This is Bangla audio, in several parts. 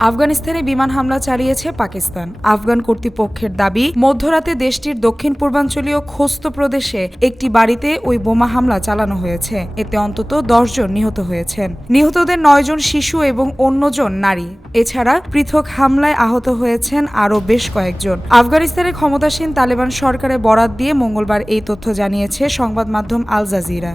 আফগানিস্তানে বিমান হামলা চালিয়েছে পাকিস্তান। আফগান কর্তৃপক্ষের দাবি, মধ্যরাতে দেশটির দক্ষিণ পূর্বাঞ্চলীয় খোস্ত প্রদেশে একটি বাড়িতে ওই বোমা হামলা চালানো হয়েছে। এতে অন্তত জন নিহত হয়েছেন। নিহতদের নয়জন শিশু এবং অন্যজন নারী। এছাড়া পৃথক হামলায় আহত হয়েছেন আরও বেশ কয়েকজন। আফগানিস্তানের ক্ষমতাসীন তালেবান সরকারের বরাত দিয়ে মঙ্গলবার এই তথ্য জানিয়েছে সংবাদ মাধ্যম আল জাজিরা।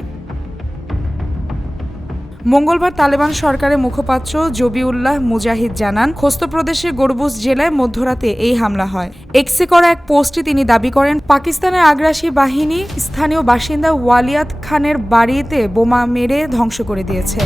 মঙ্গলবার তালেবান সরকারের মুখপাত্র জবিউল্লাহ মুজাহিদ জানান খোস্ত প্রদেশের গরবুজ জেলায় মধ্যরাতে এই হামলা হয়। এক্সে করা এক পোস্টে তিনি দাবি করেন, পাকিস্তানের আগ্রাসী বাহিনী স্থানীয় বাসিন্দা ওয়ালিয়াত খানের বাড়িতে বোমা মেরে ধ্বংস করে দিয়েছে।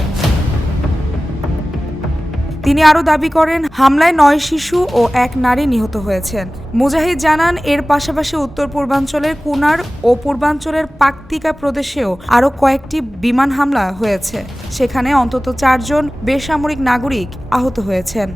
তিনি আরও দাবি করেন, হামলায় নয় শিশু ও এক নারী নিহত হয়েছেন। মুজাহিদ জানান, এর পাশাপাশি উত্তর পূর্বাঞ্চলের কুনার ও পূর্বাঞ্চলের পাকতিকা প্রদেশেও আরও কয়েকটি বিমান হামলা হয়েছে। সেখানে অন্তত চারজন বেসামরিক নাগরিক আহত হয়েছেন।